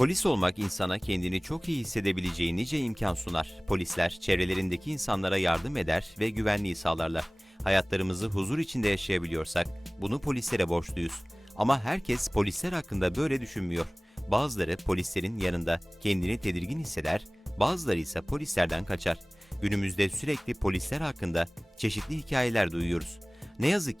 Polis olmak insana kendini çok iyi hissedebileceği nice imkan sunar. Polisler çevrelerindeki insanlara yardım eder ve güvenliği sağlarlar. Hayatlarımızı huzur içinde yaşayabiliyorsak bunu polislere borçluyuz. Ama herkes polisler hakkında böyle düşünmüyor. Bazıları polislerin yanında kendini tedirgin hisseder, bazıları ise polislerden kaçar. Günümüzde sürekli polisler hakkında çeşitli hikayeler duyuyoruz. Ne yazık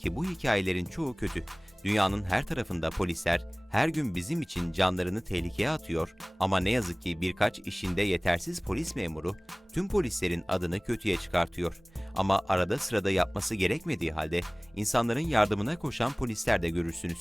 ki bu hikayelerin çoğu kötü. Dünyanın her tarafında polisler her gün bizim için canlarını tehlikeye atıyor ama ne yazık ki birkaç işinde yetersiz polis memuru tüm polislerin adını kötüye çıkartıyor. Ama arada sırada yapması gerekmediği halde insanların yardımına koşan polisler de görürsünüz.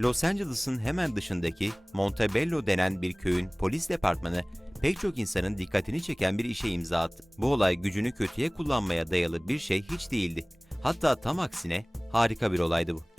Los Angeles'ın hemen dışındaki Montebello denen bir köyün polis departmanı pek çok insanın dikkatini çeken bir işe imza attı. Bu olay gücünü kötüye kullanmaya dayalı bir şey hiç değildi. Hatta tam aksine harika bir olaydı bu.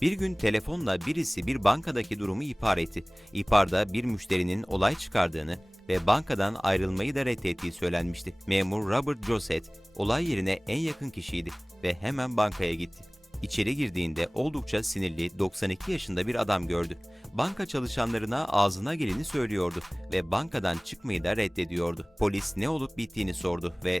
Bir gün telefonla birisi bir bankadaki durumu ihbar etti. İhbarda bir müşterinin olay çıkardığını ve bankadan ayrılmayı da reddettiği söylenmişti. Memur Robert Josset olay yerine en yakın kişiydi ve hemen bankaya gitti. İçeri girdiğinde oldukça sinirli 92 yaşında bir adam gördü. Banka çalışanlarına ağzına geleni söylüyordu ve bankadan çıkmayı da reddediyordu. Polis ne olup bittiğini sordu ve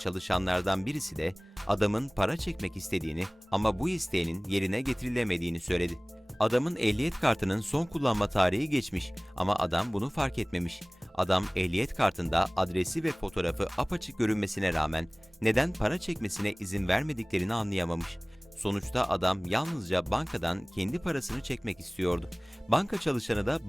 çalışanlardan birisi de adamın para çekmek istediğini ama bu isteğinin yerine getirilemediğini söyledi. Adamın ehliyet kartının son kullanma tarihi geçmiş ama adam bunu fark etmemiş. Adam ehliyet kartında adresi ve fotoğrafı apaçık görünmesine rağmen neden para çekmesine izin vermediklerini anlayamamış. Sonuçta adam yalnızca bankadan kendi parasını çekmek istiyordu. Banka çalışanı da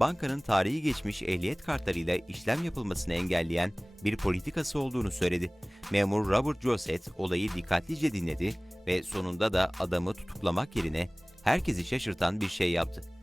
bankanın tarihi geçmiş ehliyet kartlarıyla işlem yapılmasını engelleyen bir politikası olduğunu söyledi. Memur Robert Josset olayı dikkatlice dinledi ve sonunda da adamı tutuklamak yerine herkesi şaşırtan bir şey yaptı.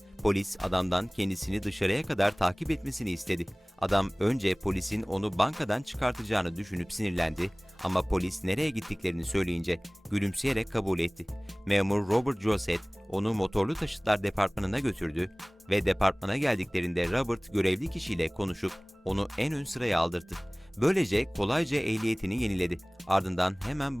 Polis adamdan kendisini dışarıya kadar takip etmesini istedi. Adam önce polisin onu bankadan çıkartacağını düşünüp sinirlendi ama polis nereye gittiklerini söyleyince gülümseyerek kabul etti. Memur Robert Josset onu motorlu taşıtlar departmanına götürdü ve departmana geldiklerinde Robert görevli kişiyle konuşup onu en ön sıraya aldırdı. Böylece kolayca ehliyetini yeniledi. Ardından hemen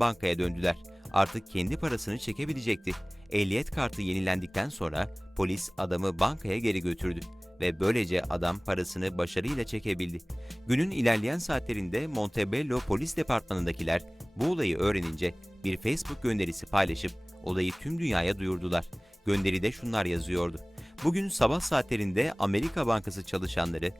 bankaya döndüler. Artık kendi parasını çekebilecekti. Ehliyet kartı yenilendikten sonra polis adamı bankaya geri götürdü ve böylece adam parasını başarıyla çekebildi. Günün ilerleyen saatlerinde Montebello Polis Departmanı'ndakiler bu olayı öğrenince bir Facebook gönderisi paylaşıp olayı tüm dünyaya duyurdular. Gönderide şunlar yazıyordu. Bugün sabah saatlerinde Amerika Bankası çalışanları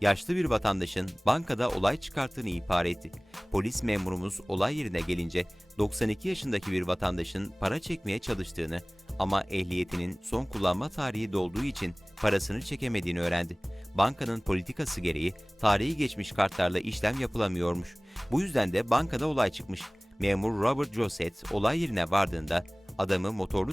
yaşlı bir vatandaşın bankada olay çıkarttığını ihbar etti. Polis memurumuz olay yerine gelince 92 yaşındaki bir vatandaşın para çekmeye çalıştığını ama ehliyetinin son kullanma tarihi dolduğu için parasını çekemediğini öğrendi. Bankanın politikası gereği tarihi geçmiş kartlarla işlem yapılamıyormuş. Bu yüzden de bankada olay çıkmış. Memur Robert Josset olay yerine vardığında adamı motorlu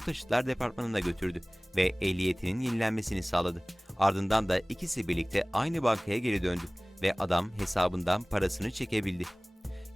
taşıtlar departmanına götürdü ve ehliyetinin yenilenmesini sağladı. Ardından da ikisi birlikte aynı bankaya geri döndü ve adam hesabından parasını çekebildi.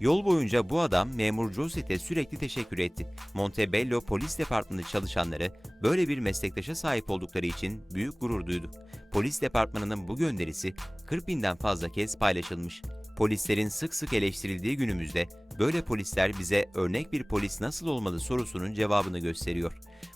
Yol boyunca bu adam memur Joset'e sürekli teşekkür etti. Montebello Polis Departmanı çalışanları böyle bir meslektaşa sahip oldukları için büyük gurur duydu. Polis departmanının bu gönderisi 40 binden fazla kez paylaşılmış. Polislerin sık sık eleştirildiği günümüzde böyle polisler bize örnek bir polis nasıl olmalı sorusunun cevabını gösteriyor.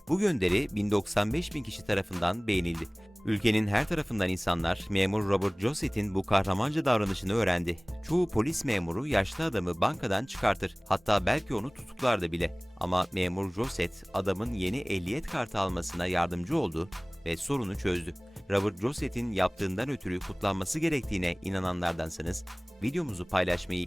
Bu gönderi 1095 bin kişi tarafından beğenildi. Ülkenin her tarafından insanlar memur Robert Jossett'in bu kahramanca davranışını öğrendi. Çoğu polis memuru yaşlı adamı bankadan çıkartır. Hatta belki onu tutuklardı bile. Ama memur Josset adamın yeni ehliyet kartı almasına yardımcı oldu ve sorunu çözdü. Robert Jossett'in yaptığından ötürü kutlanması gerektiğine inananlardansanız videomuzu paylaşmayı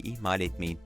ihmal etmeyin.